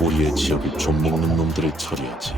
우리의 지역을 좀 먹는 놈들을 처리하지.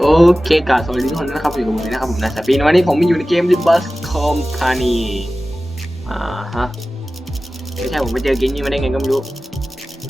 โอเคกาสวัสดีทุกคนนะครับอยู่กับผมนะครับผมนะสปีนวันนี้ผมอยู่ในเกม r i b u s Company อ่าฮะไม่ใช่ผมไปเจอเกมนี้มาได้ไงก็ไม่รู้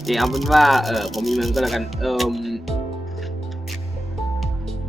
เดี๋ยวเอาเป็นว่าเออผมมีเมืองก็แล้วกัน เออ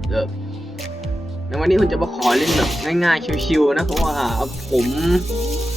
เออในวันนี้ผมจะมาขอเล่นแบบง่ายๆชิวๆนะเพราะว่าผม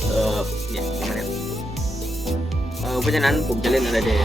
เออเนี่ยประมาณเนี้ยเออเพราะฉะนั้นผมจะเล่นอะไรเดย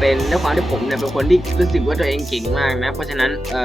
เป็นด้วยความที่ผมเนี่ยเป็นคนที่รู้สึกว่าตัวเองเก่งมากนะ เพราะฉะนั้นเอ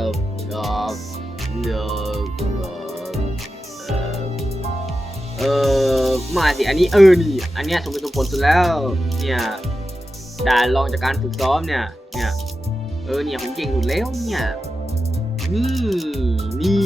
อเออเออเออมาสิ อันนี้เออนี่ อันเนี้ยสมเป็นสมผลสุดแล้ว เนี่ยด่านรองจากการฝึกซ้อมเนี่ย เนี่ย เออเนี่ยผมเก่งสุดแล้วเนี่ย นี่นี่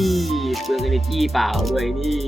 เปลือง energy เปล่าด้วยนี่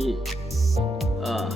เออ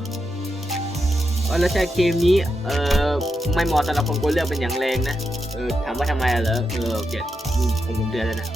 แล้วใช่เกมนี้ เออไม่เหมาะสำหรับคนกลัวเลือกเป็นอย่างแรงนะ เออถามว่าทำไมอะเหรอ เออเดี๋ยวอืมผมผมเดือนแล้วนะ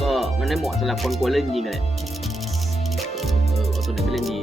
ก็มันไม่เหมาะสำหรับคนกลัวเล่นจริงเลย เออเออเอาตัวไหนไปเล่นดี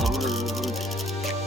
ลองมัน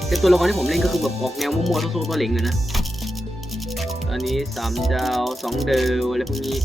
แต่ตัวละครที่ผมเล่นก็คือแบบออกแนวมั่วๆโซ่ๆตัวเหล็งเลยนะ อันนี้สามดาวสองเดวอะไรพวกนี้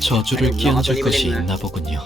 저주를 아니, 끼얹을 올라가더니 것이 그랬나? 있나 보군요.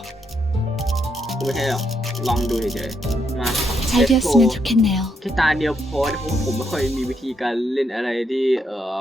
ไม่ใช่หรอกลองดูเฉยๆมา 잘 되었으면 좋겠네요. แค่ตาเดียวพอนะเพราะว่าผมไม่ค่อยมีวิธีการเล่นอะไรที่เอ่อ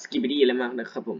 สกิปปี้อะไรมากนะครับผม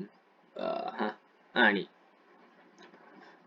เอ่อฮะ อ่านี่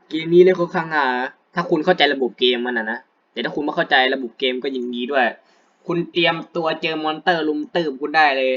เกมนี้เล่นค่อนข้างง่ายนะถ้าคุณเข้าใจระบบเกมมันนะนะ แต่ถ้าคุณไม่เข้าใจระบบเกมก็ยิงดีด้วย คุณเตรียมตัวเจอมอนเตอร์ลุมตืบคุณได้เลย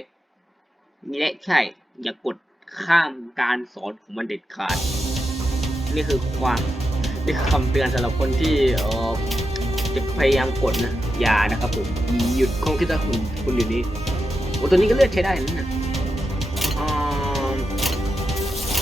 นี่แหละใช่ อย่ากดข้ามการสอนของมันเด็ดขาด นี่คือความนี่คือคำเตือนสำหรับคนที่เอ่อ จะพยายามกดนะอย่านะครับผมหยุดคงคิดว่าคุณคุณอยู่นี้โอ้ตัวนี้ก็เลือกใช้ได้นะเนี่ยอ่า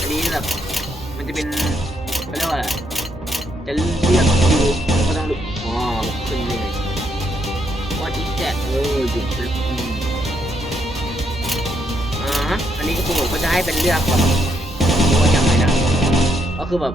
อันนี้แบบมันจะเป็นเขาเรียกว่าอะไรจะเลือกคิวก็ต้องดูอ๋อขึ้นยังไงว่าที่แจกเออหยุดนะอ่าอันนี้ก็คือผมก็จะให้เป็นเลือกแบบว่าอย่างไรนะก็คือแบบ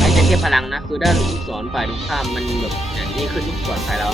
ไอ้จะเทียบพลังนะ คือถ้ลูกศรฝ่ายตรงข้ามมันแบบ นี้ขึ้นลูกศรฝ่ายเรา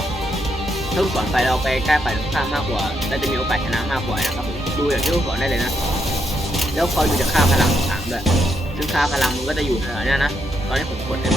ถ้าลูกศรฝ่ายเราไปใกล้ฝ่ายตรงข้ามมากกว่าเราจะมีโอกาสชนะมากกว่านะครับผมดูอย่างที่ลูกศรได้เลยนะ แล้วคอยดูจากค่าพลังสามด้วยซึ่งค่าพลังมันก็จะอยู่แถวๆเนี้ยนะตอนนี้ผมกดเนี่ย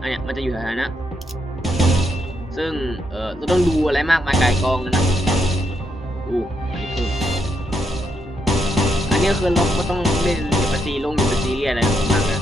อันเนี้ยมันจะอยู่แถวๆนี้ซึ่งเออเราต้องดูอะไรมากมายไกลกองนะอู้อันนี้คืออันนี้คือเราก็ต้องเล่นอย่าไปซีลงอย่าไปซีเรียสอะไรมากนะ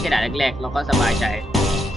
แค่ด่านแรกๆเราก็สบายใจ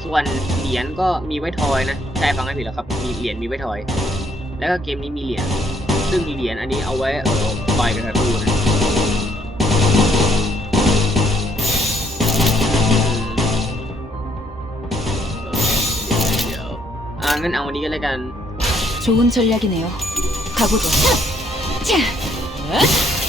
ส่วนเหรียญก็มีไว้ทอยนะ ใช่ฟังไม่ผิดแล้วครับ มีเหรียญมีไว้ทอย แล้วก็เกมนี้มีเหรียญ ซึ่งมีเหรียญอันนี้เอาไว้เออต่อยกับศัตรูนะอืมเออเดี๋ยวอ่างั้นเอาวันนี้ก็แล้วกัน 좋은 전략이네요. 가보죠. 자,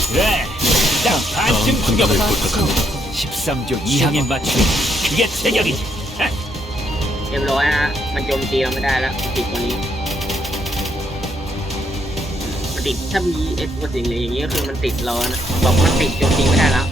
그래 딱 다음 반쯤 판단을 죽여봐 부탁합니다. 13조 이항에 맞추면 그게 제격이지 เรียบร้อยนะฮะ มันโจมตีเราไม่ได้แล้วติดตัวนี้มันติดถ้ามีเอ็กซ์โพสิ่งอะไรอย่างเงี้ยก็คือมันติดเรานะบอกมันติดโจมตีไม่ได้แล้ว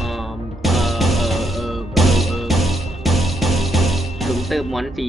อืมเออเออเออเออเออหลุมเติมมอนฟรี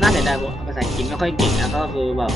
น่าเสียดายเพราะภาษาอังกฤษไม่ค่อยเก่งนะก็คือแบบ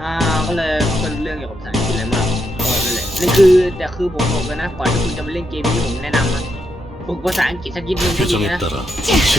อ่าก็เลยเป็นเรื่องเกี่ยวกับภาษาอังกฤษอะไรมากก็นั่นแหละนี่คือแต่คือผมบอกเลยนะก่อนที่คุณจะมาเล่นเกมนี้ผมแนะนำนะ ฝึกภาษาอังกฤษสักนิดนึงก็ดีนะ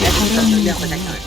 แล้วคุณต้องเรื่องภาษาหน่อย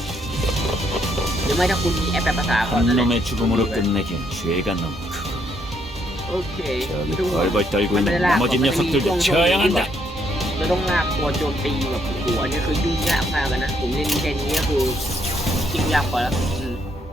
หรือไม่ถ้าคุณมีแอปแปลภาษาก่อนนั่นแหละโอเคดูมันไม่ได้ลากมันจะมีช่วงช่วงที่แบบเราต้องลากตัวโจมตีแบบโอ้โหอันนี้คือยุ่งยากมากนะผมเล่นเกมนี้ก็คือยิ่งยากกว่าแล้ว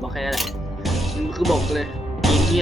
บอกแค่นั้นแหละคือบอกเลยเกมนี้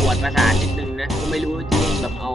ปวดภาษานิดนึงนะก็ไม่รู้จะแบบเอา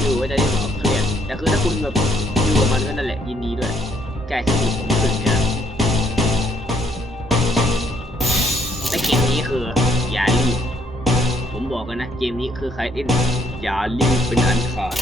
หรือว่าจะได้ขอเคลียร แต่คือถ้าคุณแบบอยู่กับมันก็นั่นแหละยินดีด้วยใจสนุกผมรู้สึกเนี่ยนะ และเกมนี้คืออย่ารีบ ผมบอกกันนะ เกมนี้คือใครเล่นอย่ารีบเป็นอันขาด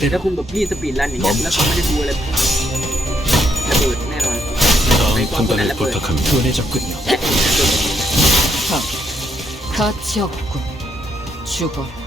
แต่ถ้า 그대로 คุณแบบรีบสปีดรันอย่างเงี้ยแล้วคุณไม่ได้ดูอะไรระเบิดแน่นอน 다음 판단을 부탁합니다. 둔해졌군요 แต่ถึงจะระเบิด 가치 없군. 죽어.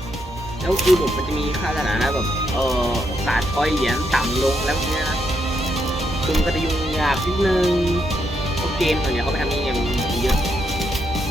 แล้วคือแบบมันจะมีค่าสถานะแบบเอ่อโอกาสทอยเหรียญต่ำลงแล้วพวกเนี้ยนะคือมันก็จะยุ่งยากนิดนึงเพราะเกมส่วนใหญ่เขาไปทำนี่ไงมันเยอะ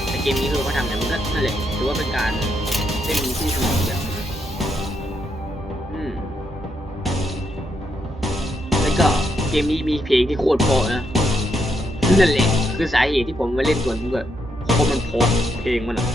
แต่เกมนี้คือเขาทำแต่มันก็นั่นแหละถือว่าเป็นการเล่นที่สนุกแบบอืมแล้วก็เกมนี้มีเพลงที่โคตรเพราะนะนั่นแหละคือสาเหตุที่ผมมาเล่นส่วนด้วยเพราะมันเพราะเพลงมันอะ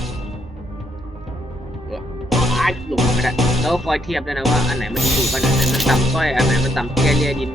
ท้ายหลุมก็ได้แล้วก็คอยเทียบด้วยนะว่าอันไหนมันสูงกอันไหนมันต่ำก้อยอันไหนมันต่ำแตี้เรียดิน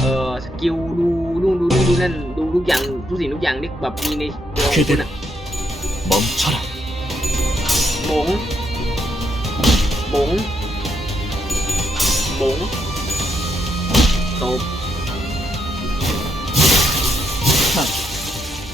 เอ่อสกิลดูนู่นดูนี่ดูนั่นดูทุกอย่างทุกสิ่งทุกอย่างนี่แบบมีในตัวคุณอะบอมชระบงบงบงตบ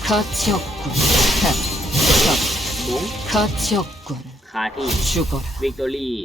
ข้าเจ้าคุนข้าเจ้าคุณ ขาที่ 죽어라. วิกตอรี่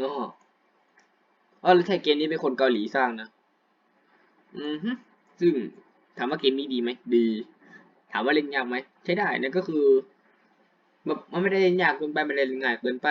อ๋ออ๋อแล้วใช่เกมนี้เป็นคนเกาหลีสร้างนะ อือฮึซึ่งถามว่าเกมนี้ดีไหม ดี ถามว่าเล่นยากไหม ใช้ได้นะก็คือแบบมันไม่ได้เล่นยากเกินไปไม่ได้เล่นง่ายเกินไป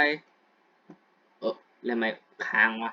เออแล้วทำไมค้างวะ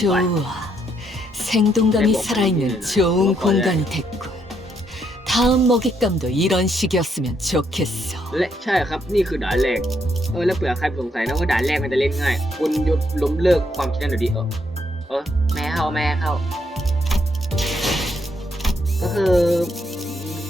좋아. 생동감이 살아있는 좋은 공간이 됐군. 다음 먹잇감도 이런 식이었으면 좋겠어. และใช่ครับนี่คือด่านแรก เออแล้วเผื่อใครสงสัยนะว่าด่านแรกมันจะเล่นง่าย คุณหยุดล้มเลิกความคิดนั้นหน่อยดิเออเออแม่เข้าแม่เข้า ก็คือ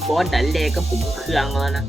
บอสด่านแรกก็ผมเครื่องแล้วนะ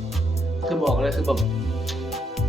คือบอกเลยคือแบบ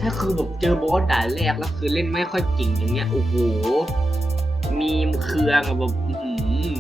ถ้าคือแบบเจอบอสด่านแรกแล้วคือเล่นไม่ค่อยเก่งอย่างเงี้ยโอ้โหมีมเครื่องอะแบบอื้อหือ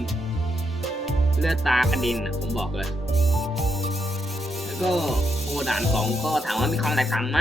เลือดตากระเด็นอะผมบอกเลย แล้ว ก็โอด่านสองก็ถามว่ามีความแตกต่างไหม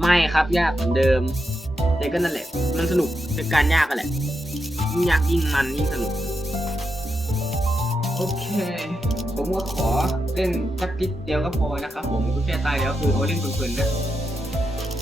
ไม่ครับยากเหมือนเดิม แต่ก็นั่นแหละ มันสนุกเป็นการยากกันแหละยิ่งยากยิ่งมันยิ่งสนุก โอเค ผมก็ขอเล่นสักนิดเดียวก็พอนะครับผมคือแค่ตายแล้วคือเอาเล่นเพลินๆนะ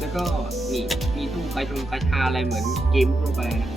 แล้วก็นี่มีตู้กระชงกระชาอะไรเหมือนเกมทั่วไปนะ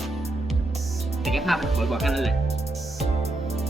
แต่แค่ภาพมันสวยกว่าแค่นั้นแหละ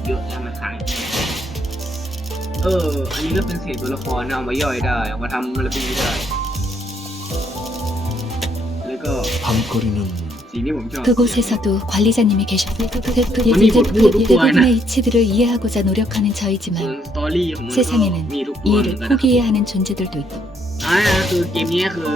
เยอะแล้วมันค้าง เออ อันนี้ก็เป็นเศษตัวละครนะเอามาย่อยได้ เอามาทำอะไรพวกนี้ได้ แล้วก็ 밤거리는 สิ่งที่ผมชอบ 그곳에서도 관리자님이 계셨고 그, 그, 그, 언니, 뭐, 뭐, 뭐, 뭐, 대부분의 이치들을 이해하고자 노력하는 ส่วน 저희지만 สตอรี่ของมันก็ 세상에는 มีทุกตัวเหมือน 이해를 กันนะ 포기해야 하는 존재들도 있고 อ่าคือเกมนี้คือ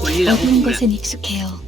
คนที่เราควบคุ 어두운 มเนี่ย 것엔 익숙해요 คู่คนเอง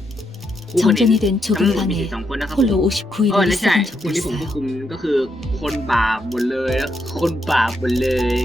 정전이 된 ทั้ง 좁은 หมดมี 방에 สองคนนะครับ 홀로 เออ 59일을 และใช่ 있어본 ค 적도 นที่ผมควบ 있어요 คุมก็คือคนบาปหมดเลยแล้วคนบาปหมดเลย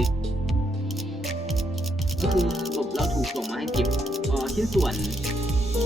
ก็คือแบบเราถูกส่งมาให้เก็บเอ่อชิ้นส่วน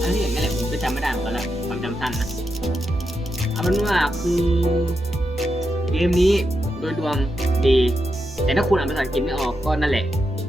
อะไรอย่างเงี้ยแหละผมก็จำไม่ได้เหมือนกันละความจำสั้นนะเอาเป็นว่าคือเกมนี้โดยรวมดี แต่ถ้าคุณอ่านภาษาอังกฤษไม่ออกก็นั่นแหละ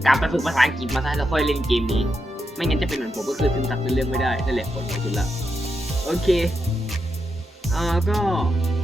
กลับไปฝึกภาษาอังกฤษมาซะแล้วค่อยเล่นเกมนี้ ไม่งั้นจะเป็นเหมือนผมก็คือซึมซับเป็นเรื่องไม่ได้นั่นแหละผลของคุณละ โอเคอ่าก็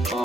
ขอ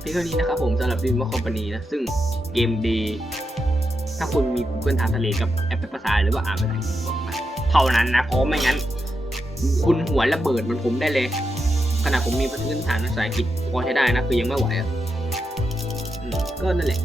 เพียงเท่านี้นะครับผมสำหรับดิมว่าคอมพานีนะ ซึ่งเกมดี ถ้าคุณมี Google Translate กับแอปภาษาหรือว่าอ่านภาษาอังกฤษบอกมาเท่านั้นนะ เพราะไม่งั้น คุณหัวระเบิดมือนผมได้เลยขนาดผมมีพื้นฐานภาษาอังกฤษพอใช้ได้นะ คือยังไม่ไหวอะก็นั่นแหละ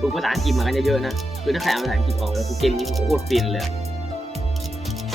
ฝึกภาษาอังกฤษมากันเยอะๆนะ คือถ้าใครอ่านภาษาอังกฤษออกแล้วคือเกมนี้โคตรฟินเลย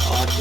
โอเค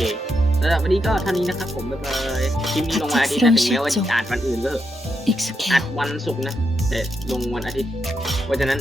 สำหรับวันนี้ก็เท่านี้นะครับผมบ๊ายบายคลิปนี้ลงวันอาทิตย์นะถึงแม้ว่าจะอัดวันอื่นก็เถอะอัดวันศุกร์นะแต่ลงวันอาทิตย์เพราะฉะนั้น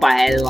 ไปแล้ว